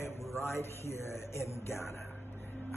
I am right here in Ghana.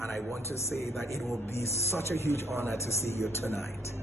And I want to say that it will be such a huge honor to see you tonight.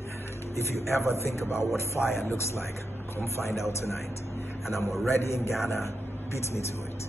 If you ever think about what fire looks like, come find out tonight. And I'm already in Ghana. Beat me to it.